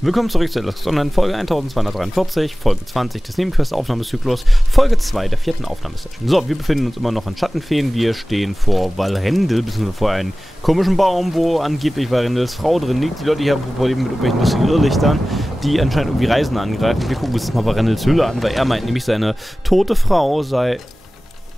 Willkommen zurück zu Elix Online, Folge 1243, Folge 20 des Nebenquest-Aufnahmezyklus, Folge 2 der vierten Aufnahmesession. So, wir befinden uns immer noch in Schattenfeen, wir stehen vor Valrendel, bzw. vor einem komischen Baum, wo angeblich Valrendels Frau drin liegt. Die Leute hier haben Probleme mit irgendwelchen lustigen Irrlichtern, die anscheinend irgendwie Reisende angreifen. Wir gucken uns jetzt mal Valrendels Hülle an, weil er meint nämlich, seine tote Frau sei...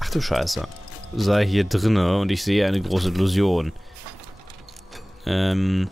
Ach du Scheiße. Sei hier drinne und ich sehe eine große Illusion. Ähm...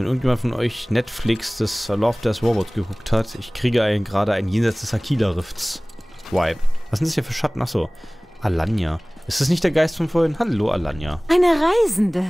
Wenn irgendjemand von euch Netflix das Love Death Robot geguckt hat, ich kriege einen, gerade einen Jenseits des Aquila-Rifts Vibe. Was sind das hier für Schatten? Achso, Alanya. Ist das nicht der Geist von vorhin? Hallo, Alanya. Eine Reisende.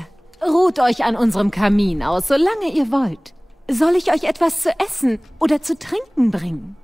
Ruht euch an unserem Kamin aus, solange ihr wollt. Soll ich euch etwas zu essen oder zu trinken bringen?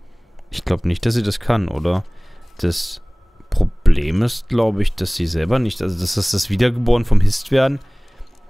Ich glaube nicht, dass sie das kann, oder? Das Problem ist, glaube ich, dass sie selber nicht, also dass das das Wiedergeboren vom Hist werden,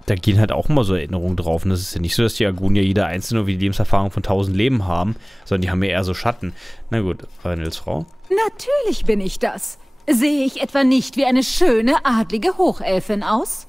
da gehen halt auch immer so Erinnerungen drauf. Und das ist ja nicht so, dass die Argonier jeder einzelne wie die Lebenserfahrung von tausend Leben haben, sondern die haben ja eher so Schatten. Na gut, Reinels Frau. Natürlich bin ich das. Sehe ich etwa nicht wie eine schöne, adlige Hochelfin aus?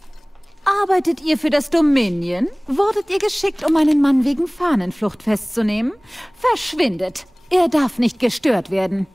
Arbeitet ihr für das Dominion? Wurdet ihr geschickt, um meinen Mann wegen Fahnenflucht festzunehmen? Verschwindet. Er darf nicht gestört werden.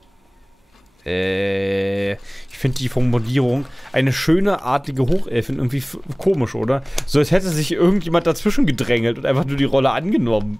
Äh, ich finde die Formulierung eine schöne, adlige Hochelfin irgendwie komisch, oder? So als hätte sich irgendjemand dazwischen gedrängelt und einfach nur die Rolle angenommen.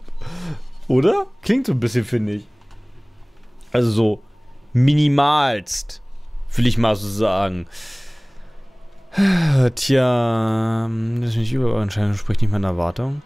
Oder? Klingt so ein bisschen, finde ich. Also so minimalst, will ich mal so sagen. Tja, das ist nicht über anscheinend spricht nicht meiner Erwartung.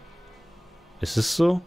Ist es so?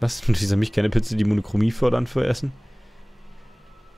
Was? Dieser mich keine Pizza, die Monochromie fördern für Essen?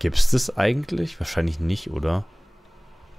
Gibt es das eigentlich? Wahrscheinlich nicht, oder?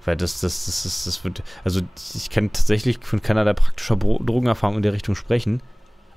Weil das, das, das, das, das wird. Also, ich kann tatsächlich von keiner praktischer Drogenerfahrung in der Richtung sprechen.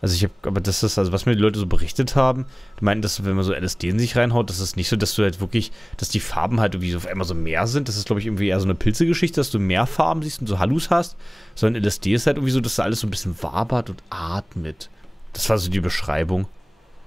Also, ich habe. Aber das ist, also, was mir die Leute so berichtet haben, die meinten, dass, wenn man so LSD in sich reinhaut, das ist nicht so, dass du halt wirklich. Dass die Farben halt irgendwie so auf einmal so mehr sind. Das ist, glaube ich, irgendwie eher so eine Pilzegeschichte, dass du mehr Farben siehst und so Hallus hast. Sondern LSD ist halt irgendwie so, dass da alles so ein bisschen wabert und atmet. Das war so die Beschreibung,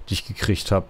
die ich gekriegt habe.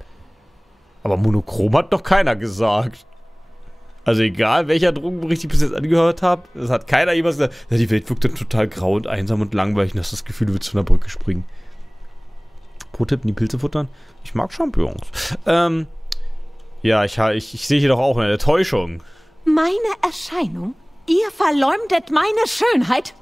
Aber monochrom hat doch keiner gesagt. Also egal, welcher Drogenbericht ich bis jetzt angehört habe, es hat keiner jemals gesagt, ja, die Welt wirkt dann total grau und einsam und langweilig und hast das Gefühl, du willst von der Brücke springen. Pro-Tipp, nie Pilze futtern? Ich mag Champignons. Ähm, ja, ich, ich, ich sehe hier doch auch eine Täuschung. Meine Erscheinung? Ihr verleumdet meine Schönheit?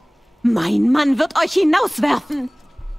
Mein Mann wird euch hinauswerfen.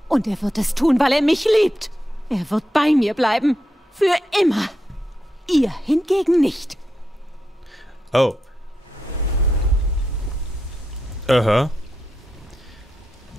Und er wird es tun, weil er mich liebt. Er wird bei mir bleiben. Für immer. Ihr hingegen nicht. Oh. Aha.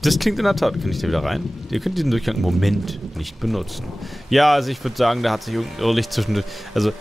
Das klingt in der Tat. Kann ich da wieder rein? Ihr könnt diesen Durchgang im Moment nicht benutzen. Ja, also ich würde sagen, da hat sich irgendein Irrlicht zwischen... Also,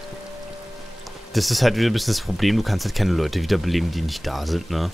das ist halt wieder ein bisschen das Problem. Du kannst halt keine Leute wiederbeleben, die nicht da sind, ne?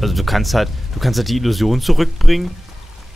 Also du kannst halt... Du kannst halt die Illusion zurückbringen.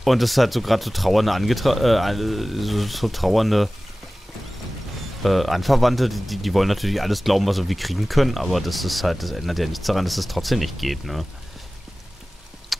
Und das ist halt so gerade so trauernde Angetra... Äh, so, so trauernde äh, Anverwandte, die, die wollen natürlich alles glauben, was wir kriegen können, aber das ist halt, das ändert ja nichts daran, dass es trotzdem nicht geht, ne?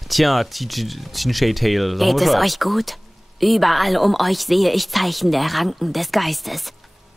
Tja, Tinshay Tail. Geht es euch gut? Überall um euch sehe ich Zeichen der Ranken des Geistes.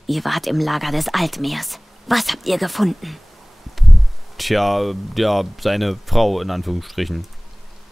Ihr wart im Lager des Altmeers. Was habt ihr gefunden? Tja, ja, seine Frau in Anführungsstrichen.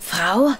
Frau?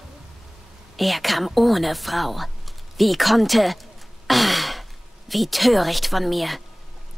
Er kam ohne Frau. Wie konnte... Wie töricht von mir.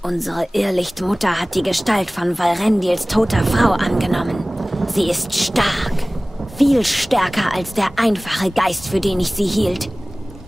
Unsere Irrlichtmutter hat die Gestalt von Valrendils toter Frau angenommen. Sie ist stark. Viel stärker als der einfache Geist, für den ich sie hielt.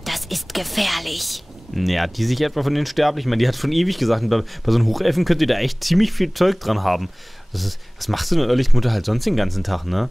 Das ist gefährlich. Naja, die sich etwa von den Sterblichen, ich meine, die hat schon ewig gesagt, bei, bei so einem Hochelfen könnt ihr da echt ziemlich viel Zeug dran haben. Das ist, was macht so eine Irrlichtmutter halt sonst den ganzen Tag, ne?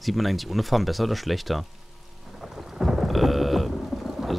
Sieht man eigentlich ohne Farben besser oder schlechter?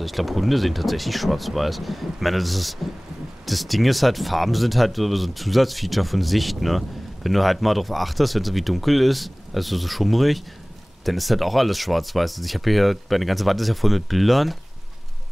Also ich glaube, Hunde sehen tatsächlich schwarz-weiß. Ich meine, das ist, das Ding ist halt, Farben sind halt so ein Zusatzfeature von Sicht, ne? Wenn du halt mal darauf achtest, wenn es so wie dunkel ist, also so schummrig, dann ist halt auch alles schwarz-weiß. Also ich habe hier, meine ganze Wand ist ja voll mit Bildern.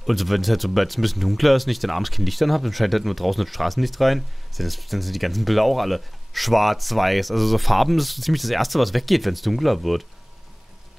Und so, wenn es halt so ein bisschen dunkler ist, nicht dann abends kein Licht dann habe, dann scheint halt nur draußen das Straßenlicht rein, dann sind die ganzen Bilder auch alle schwarz-weiß. Also so Farben ist so ziemlich das Erste, was weggeht, wenn es dunkler wird.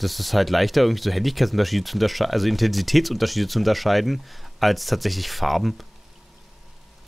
Das ist halt leichter, irgendwie so Helligkeitsunterschiede zu unterscheiden, also Intensitätsunterschiede zu unterscheiden, als tatsächlich Farben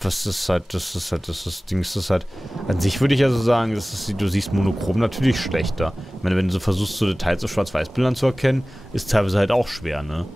was ist halt, das ist halt, das ist, Ding ist das halt, an sich würde ich ja so sagen, das ist, du siehst monochrom natürlich schlechter. Ich meine, wenn du so versuchst, so Details auf Schwarz-Weiß-Bildern zu erkennen, ist teilweise halt auch schwer, ne?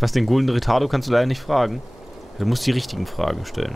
Was den Golden Retardo kannst du leider nicht fragen. Du musst die richtigen Fragen stellen.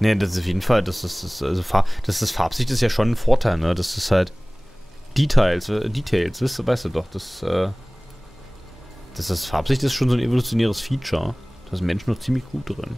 Ne, das ist auf jeden Fall, das ist, das, also Farb, das ist Farbsicht ist ja schon ein Vorteil, ne? Das ist halt Details, äh, Details, weißt du, weißt du doch, das, äh, das ist Farbsicht ist schon so ein evolutionäres Feature. Da sind Menschen noch ziemlich gut drin.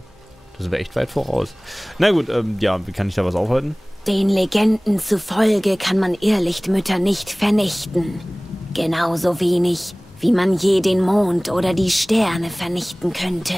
Das wir echt weit voraus. Na gut, ähm, ja, wie kann ich da was aufhalten? Den Legenden zufolge kann man Irrlichtmütter nicht vernichten. Genauso wenig, wie man je den Mond oder die Sterne vernichten könnte.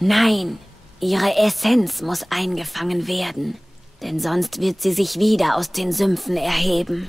Nein, ihre Essenz muss eingefangen werden, denn sonst wird sie sich wieder aus den Sümpfen erheben.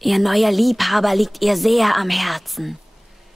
Ihr neuer Liebhaber liegt ihr sehr am Herzen.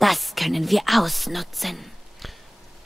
Das können wir ausnutzen.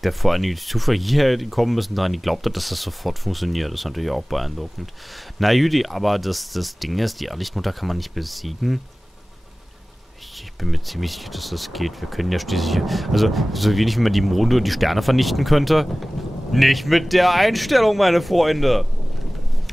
Der vor allem die Zufall hierher gekommen müssen, daran die glaubt hat, dass das sofort funktioniert. Das ist natürlich auch beeindruckend. Na Judy, aber das, das Ding ist, die Irrlichtmutter kann man nicht besiegen. Ich, ich, bin mir ziemlich sicher, dass das geht. Wir können ja schließlich... Also, so wenig wie man die Monde und die Sterne vernichten könnte. Nicht mit der Einstellung, meine Freunde!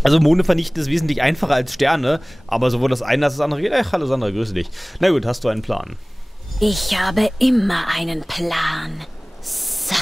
Also Monde vernichten ist wesentlich einfacher als Sterne, aber sowohl das eine als das andere geht. Ach, hallo Sandra, grüße dich. Na gut, hast du einen Plan? Ich habe immer einen Plan. So.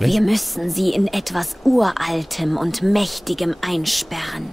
Wir müssen sie in etwas Uraltem und Mächtigem einsperren.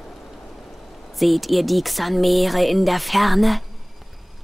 Seht ihr die Xanmere in der Ferne?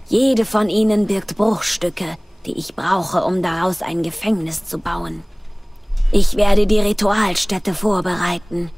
Jede von ihnen birgt Bruchstücke, die ich brauche, um daraus ein Gefängnis zu bauen. Ich werde die Ritualstätte vorbereiten.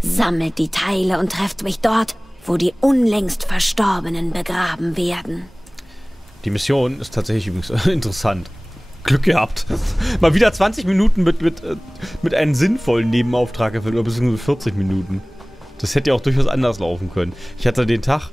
Sammelt die Teile und trefft mich dort, wo die unlängst Verstorbenen begraben werden. Die Mission ist tatsächlich übrigens interessant. Glück gehabt. Mal wieder 20 Minuten mit, mit, äh, mit einem sinnvollen Nebenauftrag erfüllt, oder beziehungsweise 40 Minuten. Das hätte ja auch durchaus anders laufen können. Ich hatte den Tag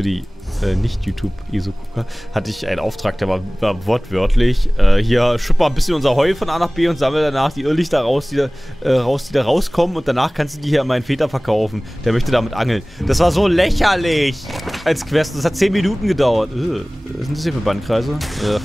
für die äh, Nicht-YouTube-ISO-Gucker, hatte ich einen Auftrag, der war, war wortwörtlich, äh, hier schipp mal ein bisschen unser Heu von A nach B und sammle danach die Irrlichter raus, die da, äh, raus, die da rauskommen und danach kannst du die hier an meinen Väter verkaufen. Der möchte damit angeln. Das war so lächerlich als Quest. Das hat 10 Minuten gedauert. Äh, was sind das hier für Bandkreise? Äh.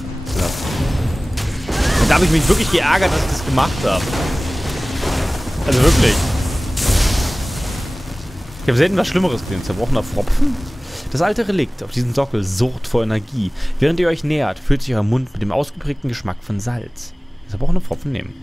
Da habe ich mich wirklich geärgert, dass ich das gemacht habe. Also wirklich. Ich habe selten was Schlimmeres gesehen. Zerbrochener Pfropfen? Das alte Relikt auf diesem Sockel surrt vor Energie. Während ihr euch nähert, füllt sich euer Mund mit dem ausgeprägten Geschmack von Salz. Deshalb auch eine Pfropfen nehmen.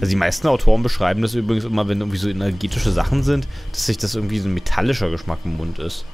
Also die meisten Autoren beschreiben das übrigens immer, wenn irgendwie so energetische Sachen sind, dass sich das irgendwie so ein metallischer Geschmack im Mund ist.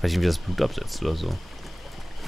Weiß ich nicht, wie das Blut absetzt oder so.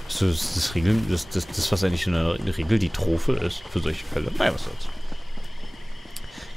Das ist das, Regel, das, das, das, was eigentlich in der Regel die Trophe ist für solche Fälle. Naja, was soll's.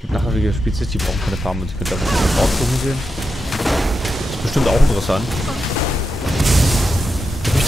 Gibt nachhaltige Spezies, die brauchen keine Farben und sie könnt einfach den Ort sehen. Das ist bestimmt auch interessant.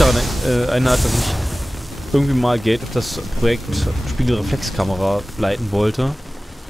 Daran äh, erinnert, dass ich irgendwie mal Geld auf das Projekt Spiegelreflexkamera leiten wollte.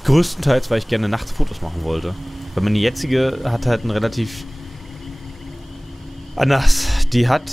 Größtenteils, weil ich gerne nachts Fotos machen wollte. Weil meine jetzige hat halt ein relativ anders. Die hat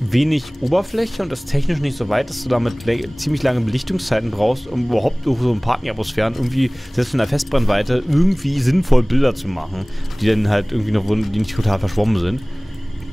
wenig Oberfläche und ist technisch nicht so weit, dass du damit ziemlich lange Belichtungszeiten brauchst, um überhaupt so ein Partneratmosphären irgendwie, selbst in der Festbrennweite, irgendwie sinnvoll Bilder zu machen, die dann halt irgendwie noch, die nicht total verschwommen sind.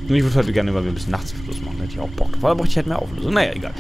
Und ich würde halt gerne mal ein bisschen Nachtsfotos machen, da hätte ich auch Bock drauf. Da brauche ich halt mehr Auflösung. Naja, egal.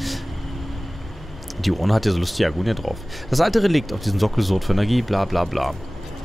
Die Urne hat ja so lustige Agonia drauf. Das alte Relikt auf diesem Sockel sorgt für Energie, bla bla bla.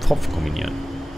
Tropfen kombinieren.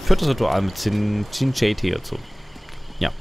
Das Ritual mit 10 JT dazu. Ja.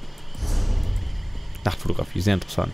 Nachtfotografie, sehr interessant.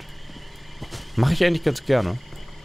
Mache ich eigentlich ganz gerne.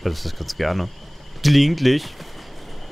Das ist ganz gerne. Gelegentlich.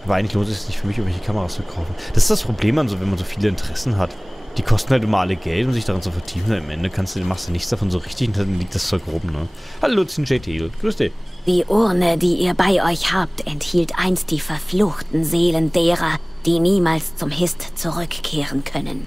Aber eigentlich lohnt es sich nicht für mich, irgendwelche Kameras zu kaufen. Das ist das Problem an wenn man so viele Interessen hat. Die kosten halt immer alle Geld, um sich daran zu vertiefen. Am Ende kannst du, machst du nichts davon so richtig und dann liegt das Zeug rum, ne? Hallo, Zin JT. Grüß dich. Die Urne, die ihr bei euch habt, enthielt einst die verfluchten Seelen derer, die niemals zum Hist zurückkehren können.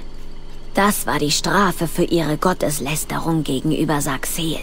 Das war die Strafe für ihre Gotteslästerung gegenüber Saxel.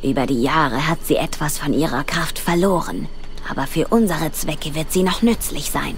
Über die Jahre hat sie etwas von ihrer Kraft verloren, aber für unsere Zwecke wird sie noch nützlich sein.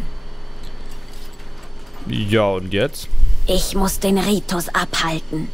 Ja, und jetzt? Ich muss den Ritus abhalten.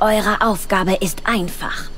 Eure Aufgabe ist einfach.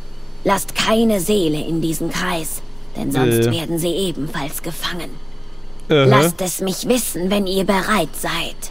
Lasst keine Seele in diesen Kreis, denn sonst äh. werden sie ebenfalls gefangen. Uh -huh. Lasst es mich wissen, wenn ihr bereit seid.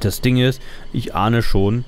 Das Ding ist, ich ahne schon,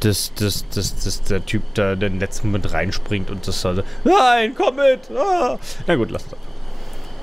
dass, dass, dass, dass der Typ da den letzten Moment reinspringt und das also. Nein, komm mit! Ah. Na gut, lass das.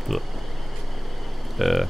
So. Äh.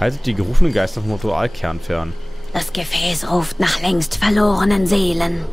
Haltet die gerufenen Geister vom Ritualkern fern. Das Gefäß ruft nach längst verlorenen Seelen.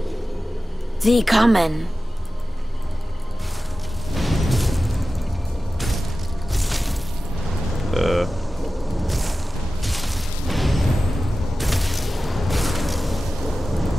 Sie kommen. Äh.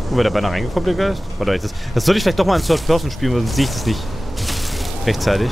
Wo wäre der beinahe reingekommen, der Geist? Warte, das, das sollte ich vielleicht doch mal in Third Person spielen, sonst sehe ich das nicht rechtzeitig.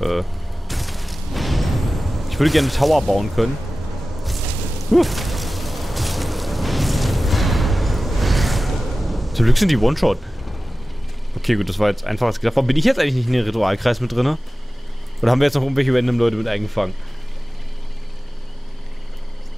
Äh. Ich würde gerne eine Tower bauen können. Huh. Zum Glück sind die One-Shot. Okay, gut, das war jetzt einfach als gedacht. Warum bin ich jetzt eigentlich nicht in den Ritualkreis mit drin? Oder haben wir jetzt noch irgendwelche random Leute mit eingefangen?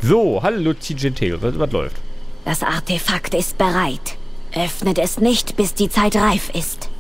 So, hallo TJ was, was läuft? Das Artefakt ist bereit. Öffnet es nicht, bis die Zeit reif ist.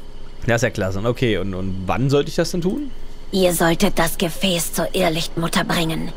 Das ist ja klasse. Okay, und, und wann sollte ich das denn tun? Ihr solltet das Gefäß zur Irrlichtmutter bringen.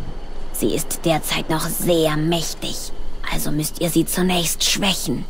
Sie ist derzeit noch sehr mächtig, also müsst ihr sie zunächst schwächen.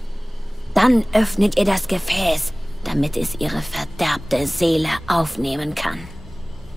Dann öffnet ihr das Gefäß, damit es ihre verderbte Seele aufnehmen kann.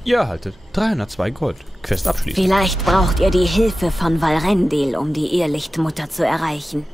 Ihr erhaltet 302 Gold. Quest abschließen. Vielleicht braucht ihr die Hilfe von Valrendil, um die Irrlichtmutter zu erreichen.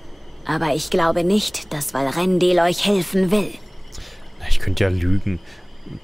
Aber ich glaube nicht, dass Valrendil euch helfen will. Ich könnte ja lügen.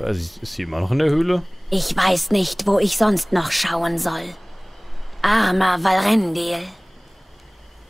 Ist sie immer noch in der Höhle? Ich weiß nicht, wo ich sonst noch schauen soll. Armer Valrendil.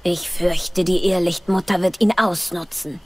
Ich fürchte, die Irrlichtmutter wird ihn ausnutzen.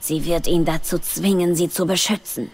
Sie wird ihn dazu zwingen, sie zu beschützen.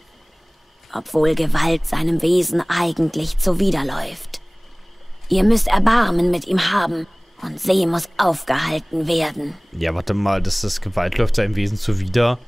Obwohl Gewalt seinem Wesen eigentlich zuwiderläuft. Ihr müsst Erbarmen mit ihm haben und See muss aufgehalten werden. Ja, warte mal, dass das Gewalt läuft seinem Wesen zuwider.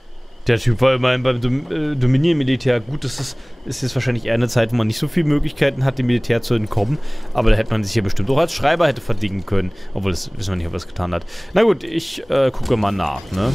Der Typ war immerhin beim Dom äh, Dominion-Militär. Gut, das ist, ist jetzt wahrscheinlich eher eine Zeit, wo man nicht so viele Möglichkeiten hat, dem Militär zu entkommen. Aber da hätte man sich ja bestimmt auch als Schreiber hätte verdingen können. Obwohl, das wissen wir nicht, ob er es getan hat. Na gut, ich äh, gucke mal nach, ne?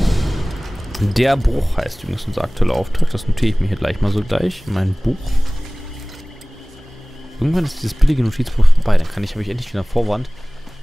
Der Bruch heißt übrigens unser aktueller Auftrag. Das notiere ich mir hier gleich mal so gleich in mein Buch. Irgendwann ist dieses billige Notizbuch vorbei. Dann kann ich, habe ich endlich wieder Vorwand,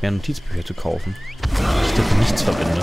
mehr Notizbücher zu kaufen. Ich dafür nichts verwende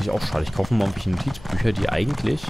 eigentlich auch schade. Ich kaufe mal irgendwelche Notizbücher, die eigentlich...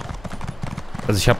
Also ich habe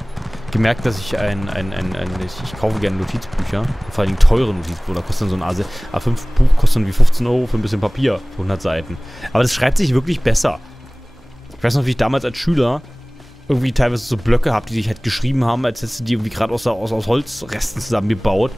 gemerkt, dass ich ein, ein, ein, ein ich, kaufe gerne Notizbücher. Vor allem teure Notizbücher. Da kostet dann so ein A5-Buch kostet dann wie 15 Euro für ein bisschen Papier. Für 100 Seiten. Aber das schreibt sich wirklich besser. Ich weiß noch, wie ich damals als Schüler irgendwie teilweise so Blöcke habe, die sich halt geschrieben haben, als hättest du die irgendwie gerade aus, aus, aus Holzresten zusammengebaut.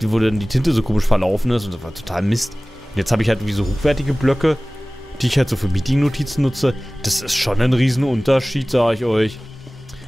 Die, wo dann die Tinte so komisch verlaufen ist und das war total Mist. Und jetzt habe ich halt irgendwie so hochwertige Blöcke, die ich halt so für Meeting-Notizen nutze, das ist schon ein Riesenunterschied, sage ich euch.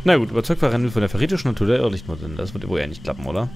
Na gut, überzeugt war Randall von der verräterischen Natur der Irrlichtmutter. Das wird wohl ja nicht klappen, oder?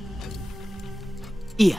Ihr.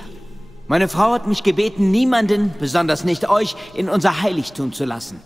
Meine Frau hat mich gebeten, niemanden, besonders nicht euch, in unser Heiligtum zu lassen.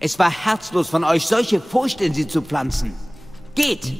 Es war herzlos von euch, solche Furcht in sie zu pflanzen. Geht!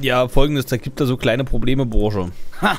Ja, folgendes, da gibt da so kleine Probleme, Bursche. Ha!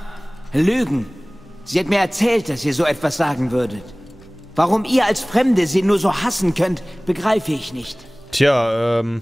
Lügen! Sie hat mir erzählt, dass ihr so etwas sagen würdet. Warum ihr als Fremde sie nur so hassen könnt, begreife ich nicht. Tja, ähm...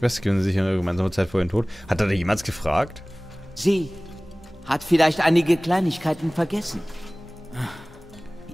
Westgehen sich in der gemeinsamen Zeit vor ihrem Tod. Hat er da jemals gefragt? Sie hat vielleicht einige Kleinigkeiten vergessen.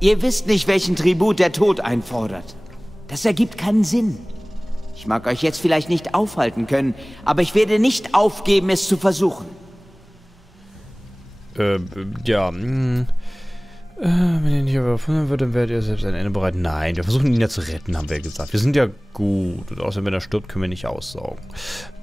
Ihr wisst nicht, welchen Tribut der Tod einfordert. Das ergibt keinen Sinn. Ich mag euch jetzt vielleicht nicht aufhalten können, aber ich werde nicht aufgeben, es zu versuchen. Äh, ja, mh, hm. Äh, wenn ihr nicht überfunden wird, dann werdet ihr selbst ein Ende bereit. Nein, wir versuchen ihn ja zu retten, haben wir ja gesagt. Wir sind ja gut. Und außerdem, wenn er stirbt, können wir nicht aussaugen.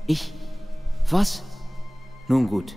Ich? Was? Nun gut.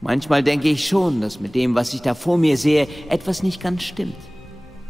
Manchmal denke ich schon, dass mit dem, was ich da vor mir sehe, etwas nicht ganz stimmt.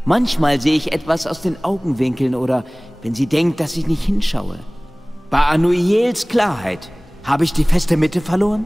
Manchmal sehe ich etwas aus den Augenwinkeln oder wenn sie denkt, dass ich nicht hinschaue. Bei Anuiels Klarheit habe ich die feste Mitte verloren?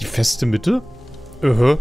Die feste Mitte? Uh -huh.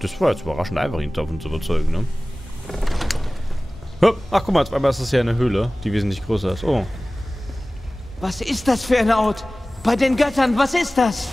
Das war jetzt überraschend einfach, ihn davon zu überzeugen, ne? Ach, guck mal, jetzt einmal ist das ja eine Höhle, die wesentlich größer ist. Oh. Was ist das für ein Ort? Bei den Göttern, was ist das?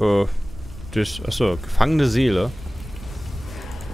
Äh, das, achso, gefangene Seele.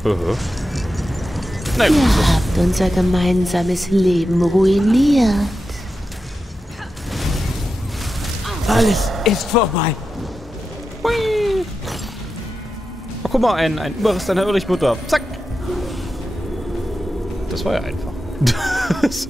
Uh -huh. Na gut. Ihr habt unser gemeinsames Leben ruiniert. Alles ist vorbei. Guck mal, ein, ein Überrest einer Irrlichtmutter. Zack. Das war ja einfach. das,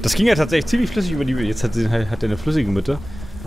das ging ja tatsächlich ziemlich flüssig über die... Jetzt hat, sie, hat er eine flüssige Mitte.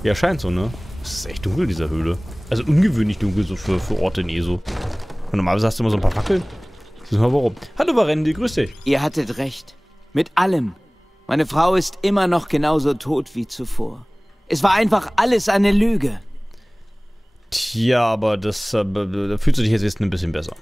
Ja, scheint so, ne? Es ist echt dunkel, dieser Höhle. Also ungewöhnlich dunkel so für, für Orte in ESO. Und normalerweise hast du immer so ein paar Fackeln. Wissen wir warum. Hallo Varendi, grüß dich. Ihr hattet recht. Mit allem. Meine Frau ist immer noch genauso tot wie zuvor. Es war einfach alles eine Lüge. Tja, aber das, äh, da fühlst du dich jetzt ein bisschen besser.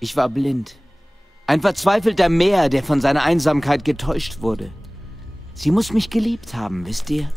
Ich war blind. Ein verzweifelter Meer, der von seiner Einsamkeit getäuscht wurde. Sie muss mich geliebt haben, wisst ihr?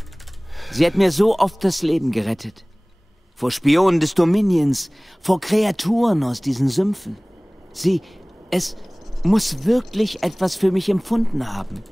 Sie hat mir so oft das Leben gerettet. Vor Spionen des Dominions, vor Kreaturen aus diesen Sümpfen. Sie, es muss wirklich etwas für mich empfunden haben.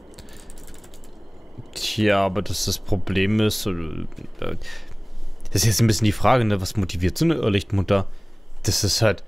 Tja, aber das das Problem ist, äh, das ist jetzt ein bisschen die Frage, ne? Was motiviert so eine Irrlichtmutter? Das ist halt,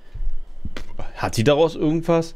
hat die daraus irgendwas?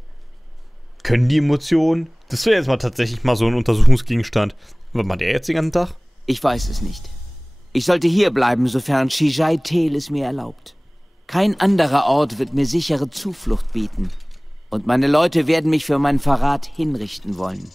Können die Emotionen? Das wäre jetzt mal tatsächlich mal so ein Untersuchungsgegenstand. Was macht er jetzt den ganzen Tag? Ich weiß es nicht. Ich sollte hier bleiben, sofern Shijai Tel es mir erlaubt. Kein anderer Ort wird mir sichere Zuflucht bieten. Und meine Leute werden mich für meinen Verrat hinrichten wollen.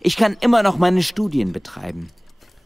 Ich kann immer noch meine Studien betreiben.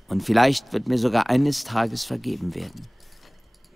Und vielleicht wird mir sogar eines Tages vergeben werden.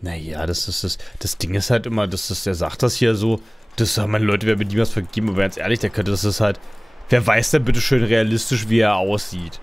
Naja, das ist das. Das Ding ist halt immer, dass das, der sagt das hier so, das haben meine Leute, wer mir die was vergeben, aber ganz ehrlich, der könnte das ist halt. Wer weiß denn bitte schön realistisch, wie er aussieht?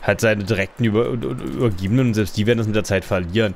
Halt seine direkten Über Übergebenen und selbst die werden das mit der Zeit verlieren.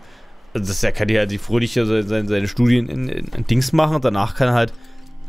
Also das, er kann ja halt die fröhlich seine, seine Studien in, in, in, Dings machen und danach kann er halt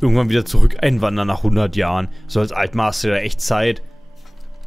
irgendwann wieder zurück einwandern nach 100 Jahren. So als Altmar hast du ja echt Zeit.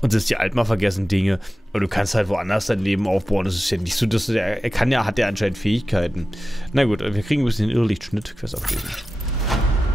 Und selbst die Altmar vergessen Dinge. Aber du kannst halt woanders dein Leben aufbauen. Das ist ja nicht so, dass er, er kann ja, hat ja anscheinend Fähigkeiten. Na gut, wir kriegen ein bisschen den Irrlichtschnitt-Quest ablesen.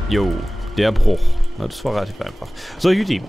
Jo, der Bruch. Na, das war relativ einfach. So, Juti.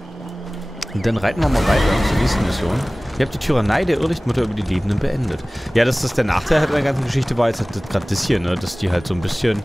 Und dann reiten wir mal weiter zur nächsten Mission. Ihr habt die Tyrannei der Irrlichtmutter über die Lebenden beendet. Ja, das der Nachteil halt der ganzen Geschichte war, jetzt hat gerade das hier, ne? Dass die halt so ein bisschen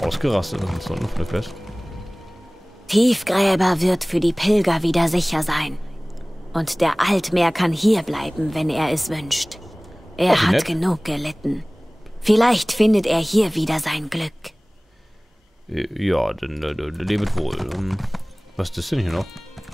ausgerastet sind. So, noch eine Quest. Tiefgräber wird für die Pilger wieder sicher sein. Und der Altmeer kann hier bleiben, wenn er es wünscht. Er oh, hat nett. genug gelitten. Vielleicht findet er hier wieder sein Glück. Ja, dann äh, lebt wohl. Ähm, was ist das denn hier noch?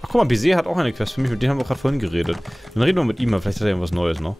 Ach guck mal, Bizet hat auch eine Quest für mich, mit denen haben wir gerade vorhin geredet. Dann reden wir mit ihm mal, vielleicht hat er irgendwas Neues noch.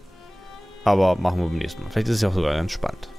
Aber machen wir beim nächsten Mal. Vielleicht ist es ja auch sogar ganz spannend.